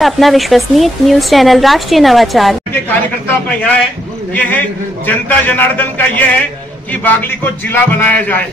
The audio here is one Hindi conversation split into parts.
अपना विश्वसनीय न्यूज़ चैनल राष्ट्रीय नवाचार। के कार्यकर्ताओं का यहाँ है ये है जनता जनार्दन का ये है कि बागली को जिला बनाया जाए।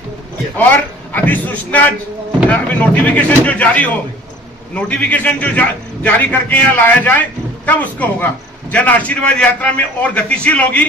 और अधिसूचना अभी नोटिफिकेशन जो जारी हो नोटिफिकेशन जो जा, जारी करके यहाँ लाया जाए तब उसको होगा। जन आशीर्वाद यात्रा में और गतिशील होगी।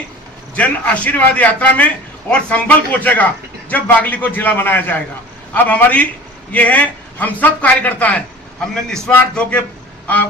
जन आशीर्वाद यात्रा में और संबल पहुंचेगा जब बागली को जिला बनाया जाएगा। अब हमारी ये है हम सब कार्यकर्ता है। हमने निस्वार्थ होके आ,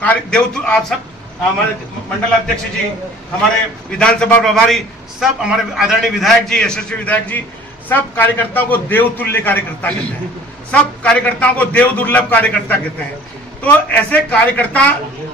कार्य देव आप सब हमारे मंडल अध्यक्ष जी हमारे विधानसभा प्रभारी सब हमारे आदरणीय विधायक जी यशस्वी विधायक जी सब कार्यकर्ताओं को देवतुल्य कार्यकर्ता कहते हैं। सब कार्यकर्ताओं को देव दुर्लभ कार्यकर्ता कहते हैं। तो ऐसे कार्यकर्ता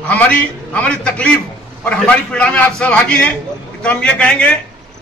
हमारी हमारी तकलीफ़ और हमारी पीड़ा में आप सहभागी हैं। तो हम ये कहेंगे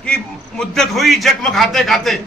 कि मुद्दत हुई जख्म खाते खाते।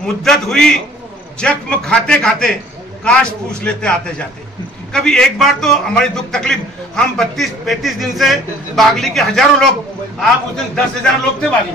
मुद्दत हुई जख्म खाते खाते काश पूछ लेते आते जाते। कभी एक बार तो हमारी दुख तकलीफ़, हम बत्तीस, पैंतीस दिन से बागली के हज़ारों लोग, आप उस दिन दस हज़ार लोग थे बागली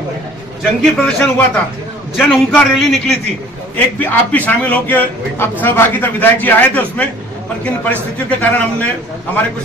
जंगी प्रदर्शन हुआ था, जन हुंकार रैली निकली थी। एक भी, आप भी शामिल होकर आप सहभागिता विधायक जी आए थे उसमें, पर किन परिस्थितियों के कारण हमने, हमारे कुछ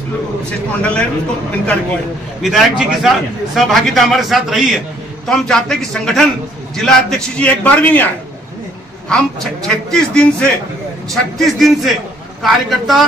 शिष्टमंडल ने उसको इनकार किया विधायक जी के साथ सहभागिता हमारे साथ रही है। तो हम चाहते हैं कि संगठन जिला अध्यक्ष जी एक बार भी नहीं आए। हम छत्तीस दिन से, छत्तीस दिन से कार्यकर्ता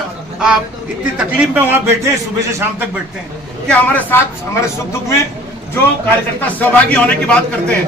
आप इतनी तकलीफ़ में वहाँ बैठे हैं सुबह से शाम तक बैठते हैं। कि हमारे साथ हमारे सुख दुख में जो कार्यकर्ता सहभागी होने की बात करते हैं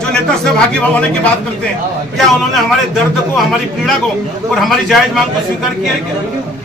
जो नेता सहभागी होने की बात करते हैं क्या उन्होंने हमारे दर्द को हमारी पीड़ा को और हमारी जायज़ मांग को स्वीकार किया है क्या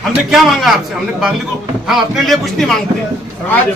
हमने क्या मांगा आपसे? हमने बागली को हम अपने लिए कुछ नहीं मांगते। आज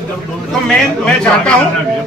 तो मैं मैं चाहता हूँ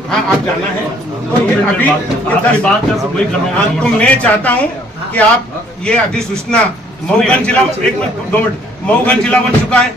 हाँ आप जाना है। तो ये अभी हाँ, तो मैं चाहता हूँ कि आप ये अधिसूचना मऊगंज जिला, एक मिनट, दो मिनट। मऊगंज जिला बन चुका है,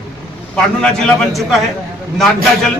पांडुना जिला बन चुका है नागदा जल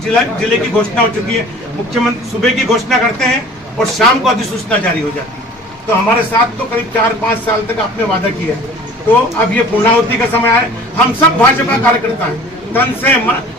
जिला, ज़िले की घोषणा हो चुकी है। मुख्यमंत्री सुबह की घोषणा करते हैं और शाम को अधिसूचना जारी हो जाती है। तो हमारे साथ तो करीब चार, पाँच साल तक आपने वादा किया है। तो अब ये पूर्णाहुति का समय है। हम सब भाजपा कार्यकर्ता हैं। तन से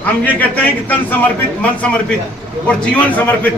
हम ये कहते हैं कि तन समर्पित, मन समर्पित और जीवन समर्पित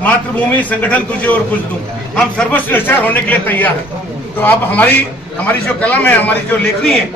मातृभूमि संगठन तुझे और कुछ दूँ। हम सर्वश्रेष्ठ होने के लिए तैयार है। तो आप हमारी हमारी जो कलम है, हमारी जो लेखनी है,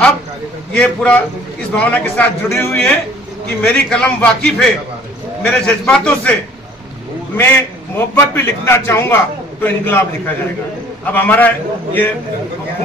अब ये पूरा इस भावना के साथ जुड़ी हुई है कि मेरी कलम वाकिफ है, मेरे जज्बातों से मैं मोहब्बत भी लिखना चाहूँगा तो इनकलाब लिखा जाएगा। अब हमारा ये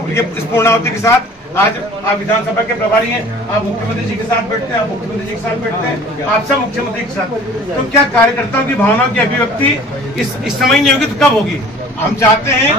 ये इस पूर्णावती के साथ आज आप विधानसभा के प्रभारी हैं, आप मुख्यमंत्री जी के साथ बैठते हैं, आप मुख्यमंत्री जी के साथ बैठते हैं, आप सब मुख्यमंत्री के साथ। तो क्या कार्यकर्ताओं की भावनाओं की अभिव्यक्ति इस इस समय नहीं होगी तो कब होगी? हम चाहते हैं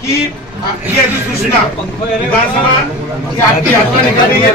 कि ये अधिसूचना विधानसभा की आपकी यात्रा निकल रही है।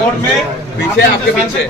और मैं पीछे आपके पीछे।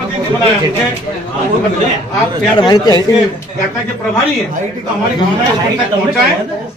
आप यात्रा के प्रभारी है तो हमारी भावनाएँ तक पहुँचाए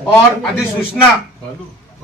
और अधिसूचना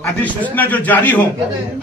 अधिसूचना जो जारी हो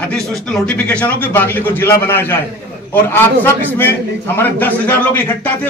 अधिसूचना नोटिफिकेशन हो कि बागली को जिला बनाया जाए। और आप सब इसमें हमारे दस हज़ार लोग इकट्ठा थे।